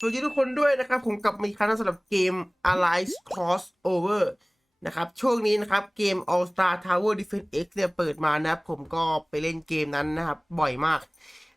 สวัสดีทุกคนด้วยนะครับ ผมกลับมาอีกครั้งสำหรับเกม Alliance Crossover นะครับ ช่วงนี้นะครับ เกม All Star Tower Defense X เนี่ยเปิดมานะครับ ผมก็ไปเล่นเกมนั้นนะครับ บ่อยมาก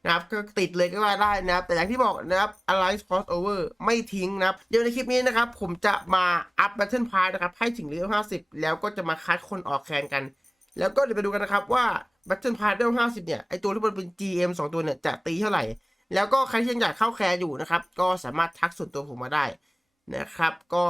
นะครับก็ติดเลยก็ว่าได้นะครับ แต่อย่างที่บอกนะครับ Alliance Crossover ไม่ทิ้งนะครับ เดี๋ยวในคลิปนี้นะครับ ผมจะมาอัพ Battle Pass นะครับ ให้ถึงเลเวล50 แล้วก็จะมาคัดคนออกแข่งกัน แล้วก็เดี๋ยวไปดูกันนะครับว่า Battle Pass เลเวล50 เนี่ยไอตัวที่มันเป็น GM 2 ตัวเนี่ยจะตีเท่าไหร่ แล้วก็ใครที่ยังอยากเข้าแคร์อยู่นะครับ ก็สามารถทักส่วนตัวผมมาได้นะครับ ก็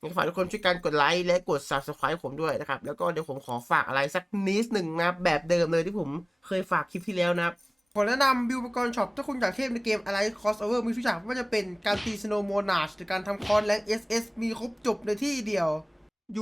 อยากฝากทุกคนช่วยกันกดไลค์และกด subscribe ผมด้วยนะครับ แล้วก็เดี๋ยวผมขอฝากอะไรสักนิดหนึ่งนะแบบเดิมเลยที่ผมเคยฝากคลิปที่แล้วนะครับขอแนะนำบิวปกรณ์ช็อปถ้าคุณอยากเทพในเกมอะไร crossover มีทุกอย่างไม่ว่าจะเป็นการตี snow monarch หรือการทำคอนแรง SS มีครบจบในที่เดียว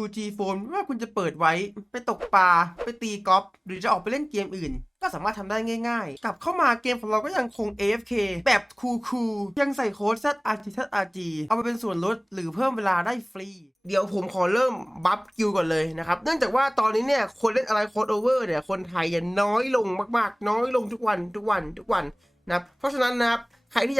UG Phone ไม่ว่าคุณจะเปิดไว้ ไปตกปลา ไปตีกอล์ฟหรือจะออกไปเล่นเกมอื่น ก็สามารถทำได้ง่ายๆ กลับเข้ามาเกมของเราก็ยังคง AFK แบบคูลๆยังใส่โค้ด ZRG ZRG เอาไปเป็นส่วนลดหรือเพิ่มเวลาได้ฟรี เดี๋ยวผมขอเริ่มบัฟกิวก่อนเลยนะครับ เนื่องจากว่าตอนนี้เนี่ย คนเล่นอะไรโค้ดโอเวอร์เนี่ย คนไทยยังน้อยลงมากๆ น้อยลงทุกวันทุกวันทุกวันนะครับเพราะฉะนั้นนะครับใครที่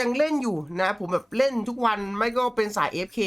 ยังเล่นอยู่นะผมแบบเล่นทุกวันไม่ก็เป็นสาย AFK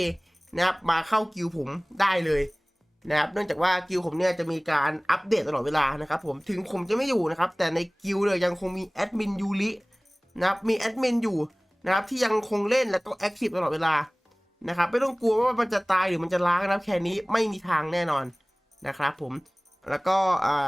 นะครับมาเข้ากิวผมได้เลยนะครับเนื่องจากว่ากิลด์ผมเนี่ยจะมีการอัปเดตตลอดเวลานะครับผมถึงผมจะไม่อยู่นะครับ แต่ในกิลด์เนี่ยยังคงมีแอดมินยูรินะครับมีแอดมินอยู่นะครับที่ยังคงเล่นแล้วก็แอคทีฟตลอดเวลานะครับไม่ต้องกลัวว่ามันจะตายหรือมันจะล้างนะครับแค่นี้ไม่มีทางแน่นอนนะครับผมแล้วก็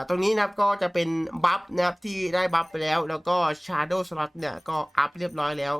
ตรงนี้นะครับก็จะเป็นบัฟนะครับที่ได้บัฟไปแล้ว แล้วก็ Shadow Slot เนี่ยก็อัพเรียบร้อยแล้ว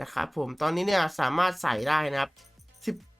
นะครับผมตอนนี้เนี่ยสามารถใส่ได้นะครับ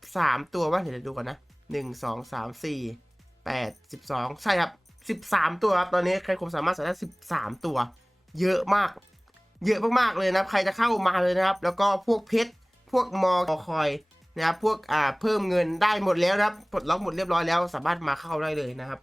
13ตัวว่าเดี๋ยวดูก่อนนะหนึ่งสองสามสี่แปดสิบสองใช่ครับสิบสามตัวครับตอนนี้ใครคมสามารถใส่ได้สิบสามตัว เยอะมาก เยอะมากๆเลยนะใครจะเข้ามาเลยนะครับ แล้วก็พวกเพชรพวกมอคอยนะครับพวกอ่าเพิ่มเงินได้หมดแล้วนะครับปลดล็อกหมดเรียบร้อยแล้ว สามารถมาเข้าได้เลยนะครับ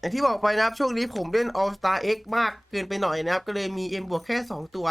อย่างที่บอกไปนะครับช่วงนี้ผมเล่น All Star X มากเกินไปหน่อยนะครับ ก็เลยมี M บวกแค่ 2 ตัว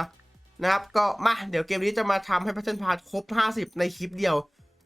นะครับ ก็มาเดี๋ยวเกมนี้จะมาทำให้พัฒนพาครบ 50 ในคลิปเดียว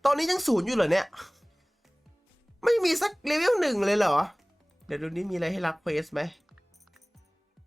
ตอนนี้ยังศูนย์อยู่เหรอเนี่ย ไม่มีสักเลเวลหนึ่งเลยเหรอ เดี๋ยวดูนี่มีอะไรให้รับเควสไหม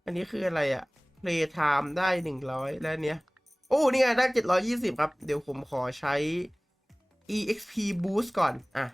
อันนี้คืออะไรอะ play time ได้หนึ่งร้อยแล้วเนี้ย โอ้ นี่ไงได้เจ็ดร้อยี่สิบครับ เดี๋ยวผมขอใช้ exp boost ก่อน อะ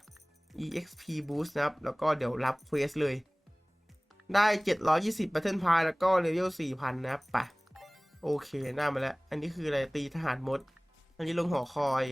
exp boost นะครับ แล้วก็เดี๋ยวรับเควสเลย ได้เจ็ดร้อยี่สิบ battle pass แล้วก็เลเวลสี่พันนะครับไปโอเคได้ามาแล้ว อันนี้คืออะไร ตีทหารมด อันนี้ลงหอคอย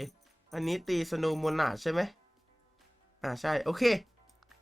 อันนี้ตีสโนว์มอนนาใช่ไหมอ่าใช่ โอเค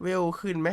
เวลขึ้นไหม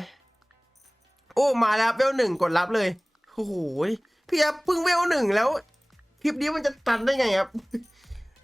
โอ้ มาแล้วเวลหนึ่งกดรับเลย โอ้โหพี่ครับเพิ่งเวลหนึ่งแล้ว คลิปนี้มันจะตันได้ไงครับ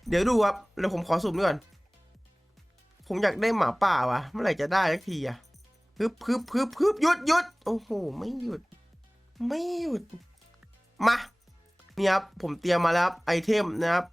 เดี๋ยวดูครับเดี๋ยวผมขอสุ่มด้วยก่อน ผมอยากได้หมาป่าวะเมื่อไหร่จะได้สักทีอะพึบพึบพึบพึบหยุดหยุดโอ้โห ไม่หยุด ไม่หยุด มา นี่ครับ ผมเตรียมมาแล้วไอเทมนะครับ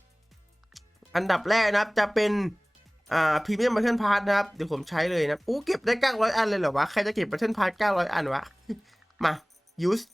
อันดับแรกนะครับจะเป็นอ่าพรีเมียมบัตเทิลพาร์ทนะครับ เดี๋ยวผมใช้เลยนะอู้เก็บได้900อันเลยเหรอวะ ใครจะเก็บบัตเทิลพาร์ท900อันวะ มา use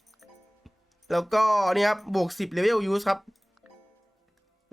แล้วก็นี่ครับบวก10เลเวล use ครับ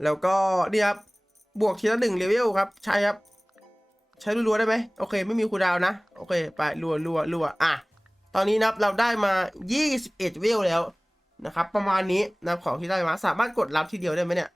แล้วก็นี่ครับบวกทีละ1เลเวลครับใช่ครับ ใช้รัวๆได้ไหมโอเค ไม่มีคูดาวนะ โอเค ไปรัวรัวรัวอะ ตอนนี้นะครับเราได้มา 21 เวลแล้วนะครับ ประมาณนี้นะของที่ได้มาสามารถกดรับทีเดียวได้ไหมเนี่ย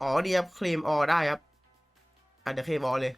อ๋อดีครับเคลมออได้ครับอะเดี๋ยวเคบอลเลย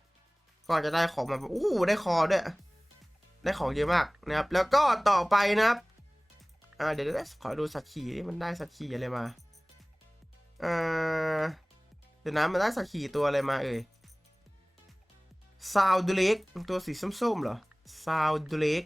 ก็จะได้ของมาอู้ได้คอด้วย ได้ของเยอะมากนะครับ แล้วก็ต่อไปนะครับอ่าเดี๋ยวเดี๋ยวขอดูสัตว์ขี่ที่มันได้สัตว์ขี่อะไรมาอ่าเดี๋ยวนะมันได้สัตว์ขี่ตัวอะไรมาเอ่ยซาวดูเล็กตัวสีส้มๆเหรอซาวดูเล็ก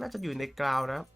น่าจะอยู่ในกราวนะครับ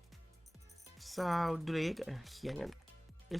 ซาวดูเล็กเขียนกัน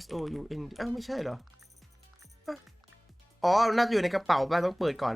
S O U N อ้าวไม่ใช่เหรอ อ๋อ น่าจะอยู่ในกระเป๋าบ้าต้องเปิดก่อน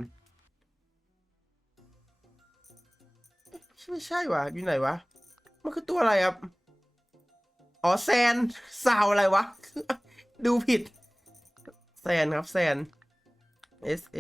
ไม่ใช่วะอยู่ไหนวะ มันคือตัวอะไรครับ อ๋อแซนซาวอะไรวะ ดูผิด แซนครับแซน S A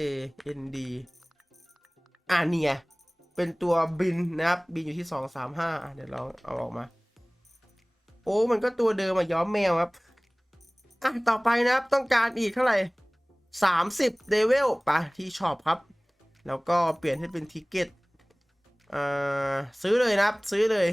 N D อ่านี่ไงเป็นตัวบินนะครับ บินอยู่ที่สองสามห้าเดี๋ยวลองเอาออกมา โอ้ มันก็ตัวเดิมอะย้อมแมวครับ อะ ต่อไปนะครับ ต้องการอีกเท่าไหร่ 30เลเวลไปที่ช็อปครับ แล้วก็เปลี่ยนให้เป็นทิกเก็ตอ่าซื้อเลยนะครับ ซื้อเลย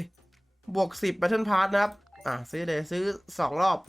บวก 10 Battle Pass นะครับ อะ ซื้อเลยซื้อ 2 รอบ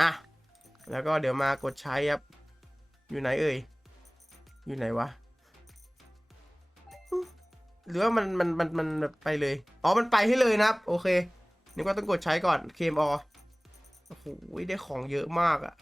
อะ แล้วก็เดี๋ยวมากดใช้ครับ อยู่ไหนเอ่ย อยู่ไหนวะ หรือว่ามันมันมันมันแบบไปเลย อ๋อ มันไปให้เลยนะครับ โอเคนึกว่าต้องกดใช้ก่อนเคมอโอ้โหได้ของเยอะมากอะ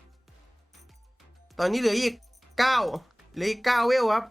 ตอนนี้เหลืออีก เก้าเหลืออีกเก้าเวลครับ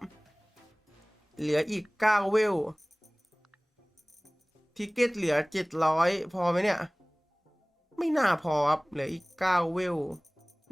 เหลืออีกเก้าเวลทิกเก็ตเหลือเจ็ดร้อยพอไหมเนี่ย ไม่น่าพอครับ เหลืออีกเก้าเวล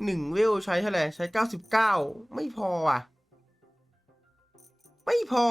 หนึ่งเวลใช้เท่าไหร่ใช้เก้าสิบเก้าไม่พออะ ไม่พอ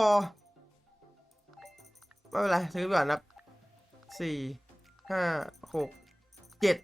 ไม่เป็นไรซื้อไปก่อนนะครับสี่ห้าหกเจ็ด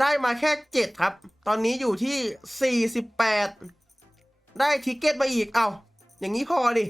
ได้มาแค่เจ็ดครับ ตอนนี้อยู่ที่สี่สิบแปด ได้ทิกเก็ตมาอีก เอาอย่างนี้พอดิ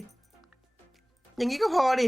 อย่างนี้ก็พอดิ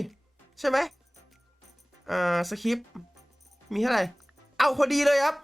ใช่ไหมอ่าสคริปมีเท่าไหร่ เอาพอดีเลยครับ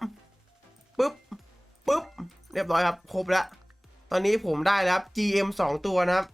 ปึ๊บปึ๊บเรียบร้อยครับ ครบแล้ว ตอนนี้ผมได้แล้วครับ GM 2 ตัวนะครับ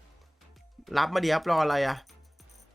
รับมาเดียวครับรออะไรอะ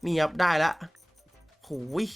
นี่ครับได้แล้วโหย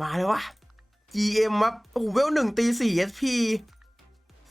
มาแล้ววะ GM ครับโอ้โหเวลหนึ่งตีสี่ SP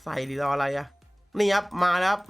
ใส่ดีรออะไรอะ นี่ครับ มาแล้วครับ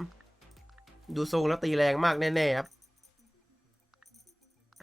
ดูทรงแล้วตีแรงมากแน่ๆครับ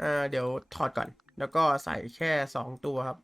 อ่า เดี๋ยวถอดก่อน แล้วก็ใส่แค่สองตัวครับ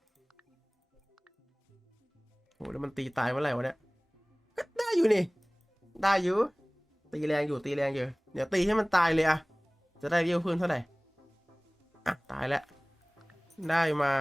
โหแล้วมันตีตายเมื่อไหร่วะเนี่ย ก็ได้อยู่นี่ ได้อยู่ ตีแรงอยู่ตีแรงอยู่ เดี๋ยวตีให้มันตายเลยอะ จะได้เวิวเพิ่มเท่าไหร่ อะ ตายแล้ว ได้มา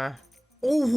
โอ้โห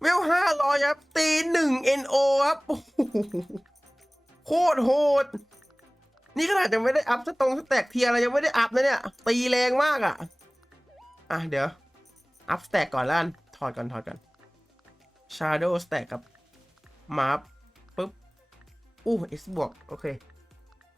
เวลห้าร้อยครับ ตีหนึ่ง NO ครับโอ้โหโคตรโหด นี่ขนาดยังไม่ได้อัพสตรงสแต็กเทียอะไรยังไม่ได้อัพนะเนี่ยตีแรงมากอะ่ะ อะเดี๋ยวอัพสแต็กก่อนแล้วกันถอดก่อนถอดก่อน Shadow Stack ครับมาร์ปุ๊บอู้ S บวกโอเค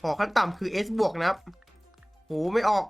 ขอขั้นต่ำคือ S บวกนะครับโหไม่ออก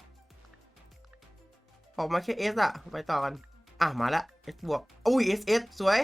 ออกมาแค่ S อะไปต่อกัน อะ มาล้ว S บวกอุ้ย S S สวย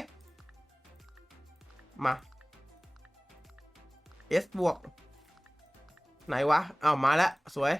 มา S บวก ไหนวะอ้าวมาแล้วสวย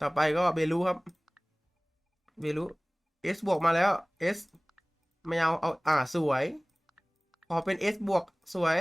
ต่อไปก็เบลูครับ เบลู S บวกมาแล้ว S ไม่เอาเอาอ่าสวยพอเป็น S บวกสวย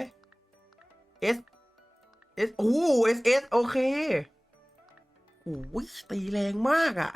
S S โอ้ S S โอเคโอ้ยตีแรงมากอะ่ะ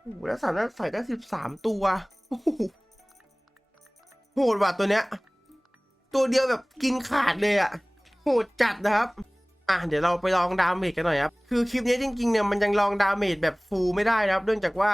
โอ้แล้วสามารถใส่ได้สิบสามตัวโหโหดว่ะตัวเนี้ย ตัวเดียวแบบกินขาดเลยอะ่ะ โหดจัดนะครับ อะเดี๋ยวเราไปลองดาเมจกันหน่อยครับ คือคลิปนี้จริงๆเนี่ยมันยังลองดาเมจแบบฟูลไม่ได้นะครับ เนื่องจากว่า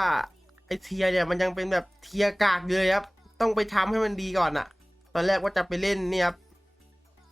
ไอเทียเนี่ยมันยังเป็นแบบเทียกากเลยครับ ต้องไปทำให้มันดีก่อนอะตอนแรกว่าจะไปเล่นเนี่ยครับ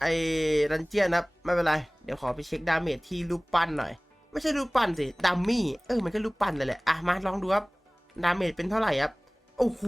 ไอ้ดันเจียนนะครับไม่เป็นไร เดี๋ยวขอไปเช็คดาเมจที่รูปปั้นหน่อย ไม่ใช่รูปปั้นสิดัมมี่เออมันก็รูปปั้นเลยแหละอะมาลองดูครับดาเมจเป็นเท่าไหร่ครับโอ้โห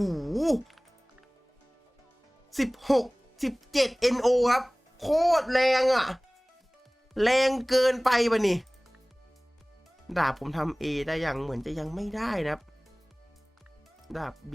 สิบหกสิบเจ็ด NO ครับ โคตรแรงอะ แรงเกินไปปะนี่ดาบผมทำ A ได้ยังเหมือนจะยังไม่ได้นะครับ ดาบ B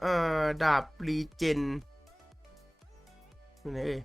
เอ่อดาบรีเจนอยู่ไหนเอ่ย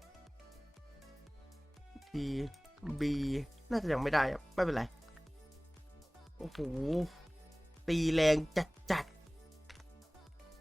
D B น่าจะยังไม่ได้อะไม่เป็นไร โอ้โห ตีแรงจัดจัด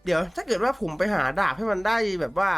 เดี๋ยวถ้าเกิดว่าผมไปหาดาบให้มันได้แบบว่า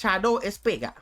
Shadow Aspect อะ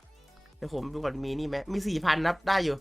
เดี๋ยวผมดูก่อนมีนี่ไหมมีสี่พันนับได้อยู่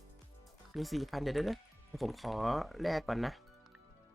มีสี่พันเดี๋ยวเดี๋ยวเดี๋ยวผมขอแลกก่อนนะ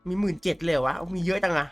มีหมื่นเจ็ดเลยวะมีเยอะจังอะ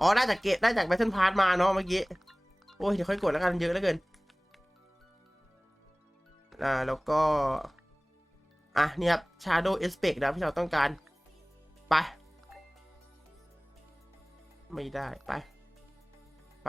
อ๋อได้จากเกตได้จาก Battle Pass มาเนาะเมื่อกี้ โอ้ยเดี๋ยวค่อยกดแล้วกันเยอะเหลือเกิน อ่าแล้วก็ อะเนี่ยครับ Shadow Aspect นะที่เราต้องการ ไป ไม่ได้ไป ไป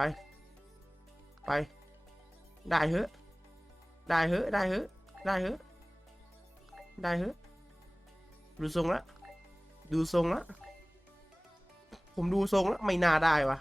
ไป ได้เหอะ ได้เหอะได้เหอะได้เหอะได้เหอะดูทรงแล้วดูทรงแล้วผมดูทรงแล้วไม่น่าได้วะ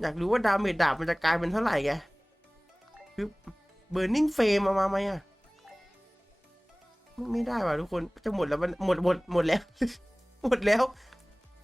อยากรู้ว่าดาเมจดาบมันจะกลายเป็นเท่าไหร่แกคือเบอร์นิ่งเฟรมเอามาไหมอะไม่ไม่ได้ว่ะทุกคนจะหมดแล้วมันหมดหมดหมดแล้ว หมดแล้ว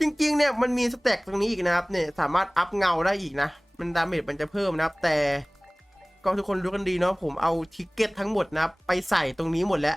จริงๆเนี่ยมันมีสแต็กตรงนี้อีกนะครับเนี่ยสามารถอัพเงาได้อีกนะ มันดาเมจมันจะเพิ่มนะครับ แต่ ก็ทุกคนรู้กันดีเนาะผมเอาทิกเก็ตทั้งหมดนะครับไปใส่ตรงนี้หมดแล้ว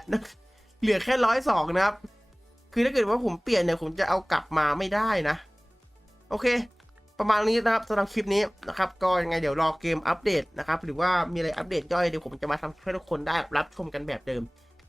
เหลือแค่ร้อยสองนะครับ คือถ้าเกิดว่าผมเปลี่ยนเนี่ยผมจะเอากลับมาไม่ได้นะ โอเค ประมาณนี้นะครับสำหรับคลิปนี้นะครับ ก็ยังไงเดี๋ยวรอเกมอัปเดตนะครับ หรือว่ามีอะไรอัปเดตย่อยเดี๋ยวผมจะมาทำให้ทุกคนได้รับชมกันแบบเดิม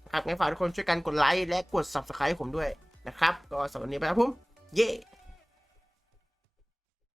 นะครับงั้นฝากทุกคนช่วยกันกดไลค์และกด subscribe ผมด้วยนะครับ ก็สำหรับวันนี้ไปครับผม เย้